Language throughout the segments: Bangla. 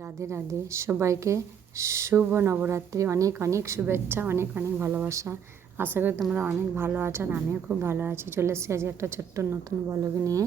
রাধে রাধে সবাইকে শুভ নবরাত্রি, অনেক অনেক শুভেচ্ছা, অনেক অনেক ভালোবাসা। আশা করি তোমরা অনেক ভালো আছো আর আমিও খুব ভালো আছি। চলে এসেছি আজকে একটা ছোট্ট নতুন বলগ নিয়ে।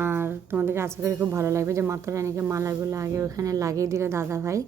আর তোমাদেরকে আশা করি খুব ভালো লাগবে যে মাতা রানীকে মালাগুলো আগে ওখানে লাগিয়ে দিল দাদা ভাই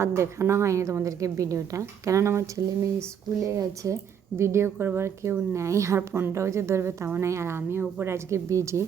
আর দেখানো হয়নি তোমাদেরকে ভিডিওটা। কেননা আমার ছেলে মেয়ে স্কুলে গেছে। ভিডিও করবার কেউ নেই আর ফোনটাও যে ধরবে তাও নেই। আর আমিও উপরে আজকে বিজি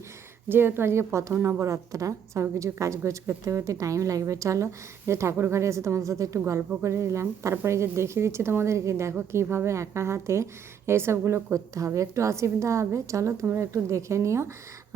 যেহেতু আজকে প্রথম নবরাত্রা সব কিছু কাজ গোজ করতে করতে টাইম লাগবে। চলো, যে ঠাকুর ঘরে এসে তোমাদের সাথে একটু গল্প করে নিলাম। তারপরে যে দেখিয়ে দিচ্ছি তোমাদেরকে, দেখো কীভাবে একা হাতে এইসবগুলো করতে হবে। একটু অসুবিধা হবে। চলো, তোমরা একটু দেখে নিও।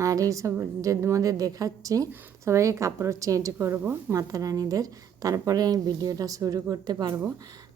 আর এইসব যে তোমাদের দেখাচ্ছি, সবাইকে কাপড় চেঞ্জ করব, মাতা রানীদের। তারপরে আমি ভিডিওটা শুরু করতে পারব।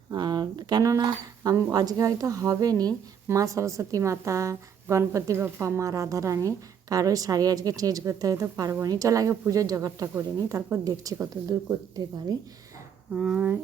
আর কেননা আজকে হয়তো হবে নি মা সরস্বতী মাতা, গণপতি বাপ্পা, মা রাধারানী, কারোই শাড়ি আজকে চেঞ্জ করতে হয়তো পারব নি চল আগে পুজোর জোগাড়টা করে নিই, তারপর দেখছি কত দূর করতে পারি।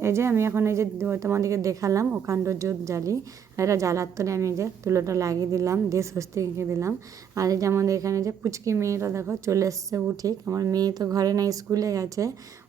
এই যে আমি এখন এই যে তোমাদেরকে দেখালাম ওখানটা জোত জ্বালি। এটা জ্বালার তলে আমি এই যে তুলোটা লাগিয়ে দিলাম, দিয়ে স্বস্তি রেখে দিলাম। আর এই যে আমাদের এখানে যে পুচকি মেয়েটা দেখো, চলে এসছে ও ঠিক। আমার মেয়ে তো ঘরে নাই, স্কুলে গেছে।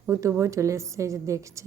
ও তবুও চলে এসছে যে দেখছে।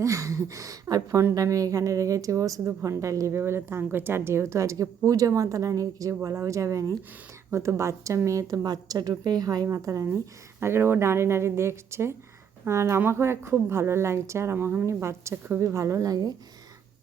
আর ফোনটা আমি এখানে রেখেছি, ও শুধু ফোনটা নেবে বলে তাং করছে। আর যেহেতু আজকে পুজো মাতা কিছু বলাও যাবে না। ও তো বাচ্চা মেয়ে, তো বাচ্চা রূপেই হয় মাতা আগে ও দাঁড়িয়ে দাঁড়িয়ে দেখছে। আর আমাকেও খুব ভালো লাগছে, আর আমাকে এমনি বাচ্চা খুবই ভালো লাগে।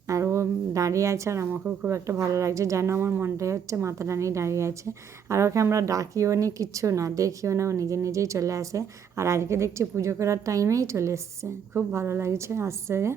আর ও দাঁড়িয়ে আছে আর আমাকেও খুব একটা ভালো লাগছে। যেন আমার মনটাই হচ্ছে মাতা রানী দাঁড়িয়ে আছে। আর ওকে আমরা ডাকিও নি, কিচ্ছু না, দেখিও না, ও নিজে নিজেই চলে আসে। আর আজকে দেখছি পুজো করার টাইমেই চলে এসছে। খুব ভালো লাগছে, আসছে যে।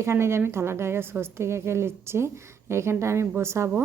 এখানে যে আমি থালাটাকে স্বস্তিক এঁকে নিচ্ছি এখানটা আমি বসাবো।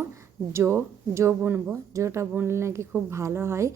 জো জো বুনবো। জোটা বুনলে নাকি খুব ভালো হয়।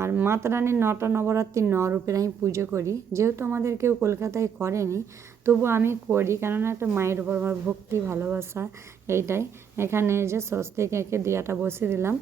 আর মাতা রানীর নটা নবরাত্রি ন রূপের আমি পুজো করি। যেহেতু আমাদের কেউ কলকাতায় করেনি তবু আমি করি, কেননা একটা মায়ের উপর আমার ভক্তি, ভালোবাসা এইটাই। এখানে যে স্বস্তিক এঁকে দিয়াটা বসিয়ে দিলাম।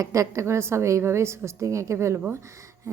একটা একটা করে সব এইভাবেই স্বস্তিক এঁকে ফেলব।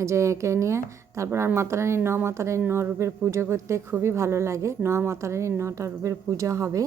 যে এঁকে নিয়ে, তারপর আর মাতারানীর ন মাতারানীর ন রূপের পুজো করতে খুবই ভালো লাগে। ন মাতারানীর নটা রূপের পূজা হবে।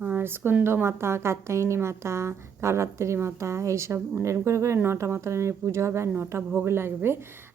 আর স্কন্দ মাতা, কাত্যায়নী মাতা, কালরাত্রি মাতা, এইসব এরকম করে করে নটা মাতারানীর পুজো হবে আর নটা ভোগ লাগবে।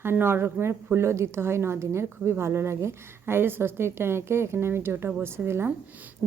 আর ন রকমের ফুলও দিতে হয় ন দিনের, খুবই ভালো লাগে। আর এই স্বস্তিকটা এঁকে এখানে আমি জোটা বসে দিলাম।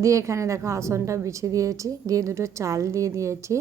দিয়ে এখানে দেখো আসনটা বিছিয়ে দিয়েছি, দিয়ে দুটো চাল দিয়ে দিয়েছি।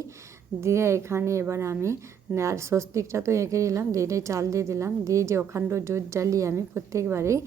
দিয়ে এখানে এবার আমি, আর স্বস্তিকটা তো এঁকে দিলাম দিয়ে চাল দিয়ে দিলাম। দিয়ে যে ওখানটা জোর জ্বালিয়ে আমি প্রত্যেকবারেই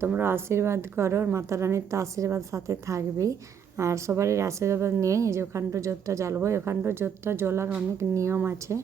তোমরা আশীর্বাদ করো, মাতা রানীর তো আশীর্বাদ সাথে থাকবেই। আর সবারই আশীর্বাদ নেই এই যে ওখানটা জোতটা জ্বালবো। ওখানটা জোতটা জ্বলার অনেক নিয়ম আছে।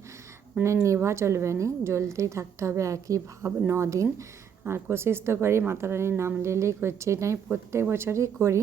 মানে নিভা চলবে না, জ্বলতেই থাকতে হবে একই ভাব ন দিন আর কোশিশ তো করি মাতা রানীর নাম নিলেই করছি। এটা আমি প্রত্যেক বছরই করি।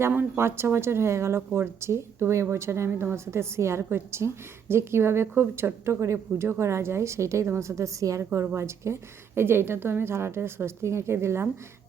যেমন পাঁচ, ছ বছর হয়ে গেল করছি তবু এবছরে আমি তোমার সাথে শেয়ার করছি যে কীভাবে খুব ছোট্ট করে পুজো করা যায়, সেইটাই তোমার সাথে শেয়ার করব আজকে। এই যে এটা তো আমি থালাটাতে স্বস্তিক এঁকে দিলাম,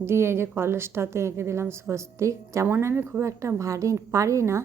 দিয়ে যে কলসটাতে এঁকে দিলাম স্বস্তিক। যেমন আমি খুব একটা ভারী, পারি না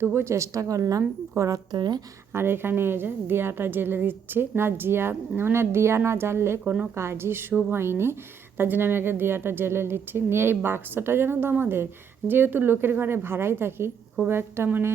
তবুও চেষ্টা করলাম করার তরে। আর এখানে এই যে দিয়াটা জ্বেলে দিচ্ছি। না জিয়া মানে দিয়া না জ্বাললে কোনো কাজই শুভ হয়নি, তার জন্য আমি আগে দিয়াটা জ্বেলে নিচ্ছি। নিয়ে এই বাক্সটা যেন তো আমাদের যেহেতু লোকের ঘরে ভাড়াই থাকি, খুব একটা মানে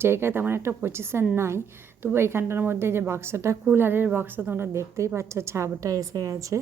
জায়গায় তেমন একটা পজিশন নাই। তবু এইখানটার মধ্যে যে বাক্সটা, কুলারের বাক্স তোমরা দেখতেই পাচ্ছ ছাপটা এসে গেছে।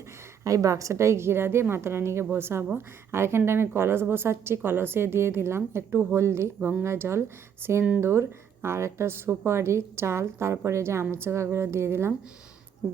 এই বাক্সটাই ঘিরা দিয়ে মাতা রানীকে বসাবো। আর এখানটা আমি কলস বসাচ্ছি, কলসে দিয়ে দিলাম একটু হলদি, গঙ্গা জল, সিন্দুর আর একটা সুপারি, চাল, তারপরে যে আমচকাগুলো দিয়ে দিলাম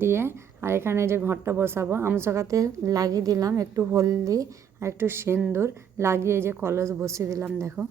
দিয়ে, আর এখানে যে ঘরটা বসাবো আমচকাতে লাগিয়ে দিলাম একটু হলদি আর একটু সিন্দুর লাগিয়ে যে কলস বসিয়ে দিলাম, দেখো।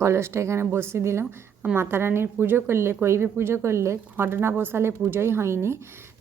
কলসটা এখানে বসিয়ে দিলাম। মাতা রানীর পুজো করলে, কৈবি পুজো করলে ঘট না বসালে পুজোই হয়নি।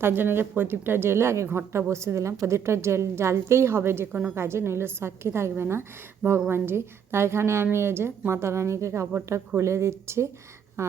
তার জন্য যে প্রদীপটা জেলে আগে ঘরটা বসিয়ে দিলাম। প্রদীপটা জেল জ্বালতেই হবে যে কোনো কাজে, নইলে সাক্ষী থাকবে না ভগবানজি। তাই এখানে আমি এই যে মাতা রানীকে কাপড়টা খুলে দিচ্ছি।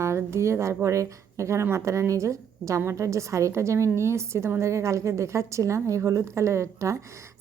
আর দিয়ে তারপরে এখানে মাতা রানী যে জামাটার যে শাড়িটা যে আমি নিয়ে এসেছি তোমাদেরকে কালকে দেখাচ্ছিলাম, এই হলুদ কালারেরটা,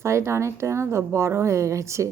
শাড়িটা অনেকটা জানো তো বড়ো হয়ে গেছে।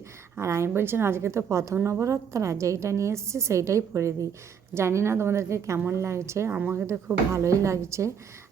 আর আমি বলছিলাম, আজকে তো প্রথম নবরাত্রা যেইটা নিয়ে এসেছি সেইটাই পরে দিই। জানি না তোমাদেরকে কেমন লাগছে, আমাকে তো খুব ভালোই লাগছে।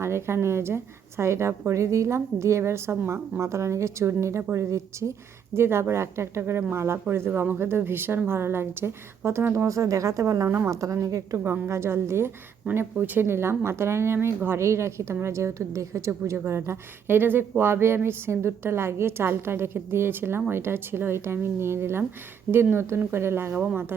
আর এখানে যে শাড়িটা পরিয়ে দিলাম, দিয়ে এবার সব মা মাতা রানীকে চূর্ণিটা পরিয়ে দিচ্ছি। দিয়ে তারপর একটা একটা করে মালা পরে দেবো। আমাকে তো ভীষণ ভালো লাগছে। প্রথমে তোমার সাথে দেখাতে পারলাম না মাতা রানীকে একটু গঙ্গা জল দিয়ে মানে পুছে নিলাম। মাতা রানী আমি ঘরেই রাখি, তোমরা যেহেতু দেখেছ পুজো করাটা। এইটা যে কোয়াবে আমি সিঁদুরটা লাগিয়ে চালটা রেখে দিয়েছিলাম, ওইটা ছিল, ওইটা আমি নিয়ে নিলাম। দিয়ে নতুন করে লাগাবো মাতা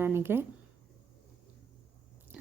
রানীকে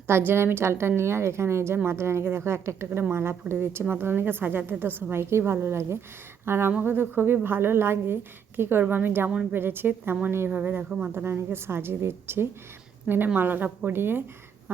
তার জন্য আমি চালটা নিয়ে আর এখানে যে মাতা রানীকে দেখো একটা একটা করে মালা পরে দিচ্ছি। মাতা রানীকে সাজাতে তো সবাইকেই ভালো লাগে। আর আমাকে তো খুবই ভালো লাগে। কী করব? আমি যেমন পেরেছি তেমন এইভাবে দেখো মাতা রানীকে সাজিয়ে দিচ্ছি। এখানে মালাটা পরিয়ে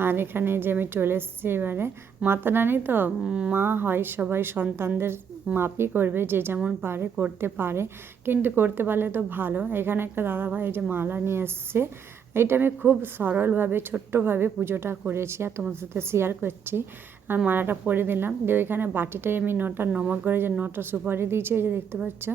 আর এখানে যে আমি চলে এসেছি এবারে। মাতা রানী তো মা হয় সবাই সন্তানদের মাপই করবে, যে যেমন পারে করতে পারে। কিন্তু করতে পারলে তো ভালো। এখানে একটা দাদাভাই এই যে মালা নিয়ে এসছে। এইটা আমি খুব সরলভাবে, ছোট্টভাবে পুজোটা করেছি আর তোমার সাথে শেয়ার করছি। আর মালাটা পরে দিলাম। দিয়ে ওইখানে বাটিটায় আমি নটা নমগ্রহে যে নটা সুপারি দিয়েছি, ওই যে দেখতে পাচ্ছ?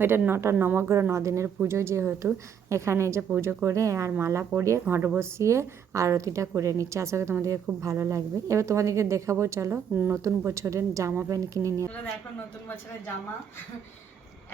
ওইটা নটা নমগ্রহ ন দিনের পুজো যেহেতু, এখানে যে পুজো করে আর মালা পরিয়ে ঘট বসিয়ে আরতিটা করে নিচ্ছি। আশা করি তোমাদেরকে খুব ভালো লাগবে। এবার তোমাদেরকে দেখাবো, চলো, নতুন বছরের জামা প্যান্ট কিনে নিয়ে দেখো নতুন বছরের জামা।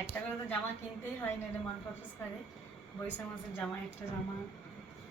একটা করে তো জামা কিনতেই হয় নাহলে মন প্রফেস করে। বৈশাখ মাসের জামা, একটা জামা।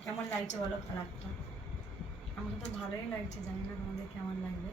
কেমন লাগছে বলো কালারটা? আমাকে তো ভালোই লাগছে, জানি না তোমাদের কেমন লাগবে।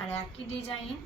আর একই ডিজাইন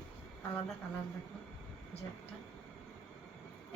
আলাদা কালার দেখো, যে একটা।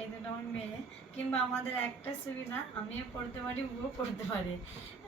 এই দুটো আমার মেয়ে, কিংবা আমাদের একটা সুবিধা আমিও পড়তে পারি, ও পড়তে পারে।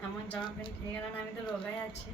এমন জামা প্যান্ট কিনে গেলাম আমি তো রোগাই আছি,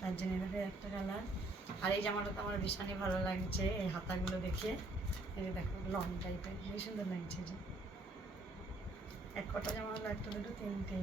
তার জন্য দেখো একটা কালার আর এই জামাটা তো আমার ভীষণই ভালো লাগছে, এই হাতাগুলো দেখে। এই দেখো লং টাইপের খুবই সুন্দর লাগছে যে এক কটা জামা একটা দুটো, তিনটে।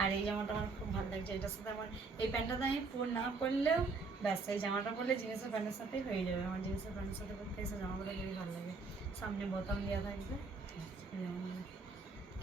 আর এই জামাটা আমার খুব ভালো লাগছে, এটার সাথে আমার এই প্যান্টটা আমি পর না পরলেও ব্যাস, এই জামাটা পরলে জিন্সের প্যান্টের সাথেই হয়ে যাবে। আমার জিন্সের প্যান্টের সাথে পরতে এসে জামাগুলো খুবই ভালো লাগে। সামনে বোতাম দেওয়া থাকবে।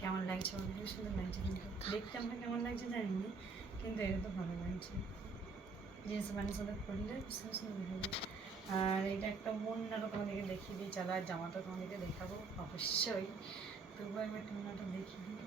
কেমন লাগছে খুবই সুন্দর লাগছে কিন্তু। দেখতে আমার কেমন লাগছে জানি না কিন্তু এটা তো ভালো লাগছে। জিন্সের প্যান্টের সাথে পরলে ভীষণ সুন্দর হবে আর এটা একটা মুন্নাটা তোমাদেরকে দেখিয়ে দিই চলো জামাটা তোমাদেরকে দেখাবো অবশ্যই। তবুও একবার একটু দেখিয়ে দিই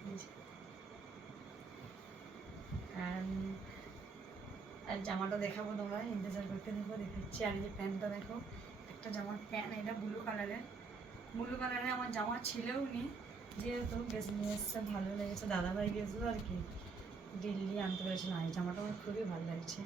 আর জামাটা দেখাবো তোমরা, ইন্তজার করতে থাকো দেখাচ্ছি আর যে প্যান্টটা দেখো। একটা জামার প্যান্ট, এটা ব্লু কালারের ব্লু কালারের আমার জামা ছিলও নি। যেহেতু বেশ নিয়ে এসছে, ভালো লেগেছে। দাদাভাই গেছিল আর কি, দিল্লি আনতে পেরেছিল। এই জামাটা আমার খুবই ভালো লাগছে।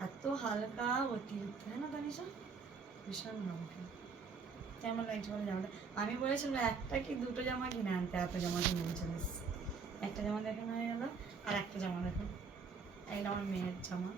এত হালকা, অতিরিক্ত। হ্যাঁ না, তানিশা? ভীষণ হালকা। কেমন লাগছে বলে জামাটা? আমি বলেছিলাম, একটা কি দুটো জামা কিনে আনতে? এত জামা কিনে চলে এসছে। একটা জামা দেখানো হয়ে গেল, আর একটা জামা দেখো। এটা আমার মেয়ের জামা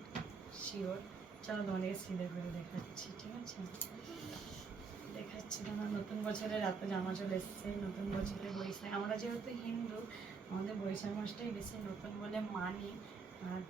শিওর চলো তোমাদেরকে সিলে করে দেখাচ্ছি, ঠিক আছে? দেখাচ্ছি তোমার নতুন বছরের এত জামা চলে এসছে, নতুন বছরের বৈশাখ। আমরা যেহেতু হিন্দু, আমাদের বৈশাখ মাসটাই বেশি নতুন বলে মানি। আর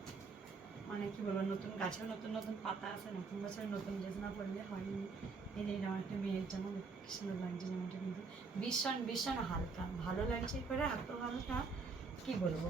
মানে কি বলব, নতুন গাছেও নতুন নতুন পাতা আছে, নতুন বছরে নতুন ড্রেস না পরলে হয়নি। এই যে আমার একটা মেয়ের জামা সুন্দর লাগছে জামাটা কিন্তু। ভীষণ ভীষণ হালকা। ভালো লাগছে করে এত হালকা কি বলব।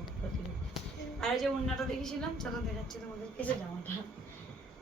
আর যে অন্যটা দেখেছিলাম, চলো দেখাচ্ছি তোমাদের। এই যে জামাটা,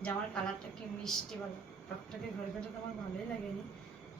জামার কালারটা কি মিষ্টি বলো? টকটকে ঘরে ঘরে তো আমার ভালোই লাগেনি।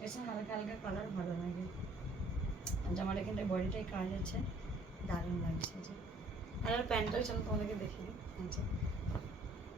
এসে হালকা হালকা কালার ভালো লাগে। জামার এখানটায় বডিটাই কাজ আছে। দারুণ লাগছে যে। আর আর প্যান্টটাও চলো তোমাদেরকে দেখিয়ে দিই।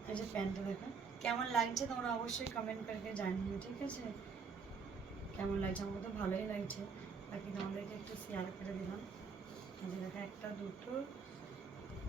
আচ্ছা প্যান্টটা দেখো। কেমন লাগছে তোমরা অবশ্যই কমেন্ট করে জানিও, ঠিক আছে? কেমন লাগছে? আমার তো ভালোই লাগছে। বাকি তোমাদেরকে একটু শেয়ার করে দিলাম। একটা, দুটো,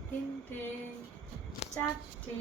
তিনটে, চারটে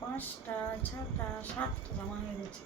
পাঁচটা, ছটা, সাতটা জামা হয়ে গেছে।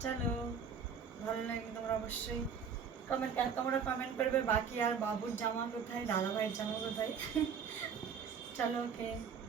চলো, ভালো লাগে তোমরা অবশ্যই কমেন্ট তোমরা কমেন্ট করবে বাকি আর বাবুর জামা কোথায়, দাদাভাইয়ের জামা কোথায়? চলো ওকে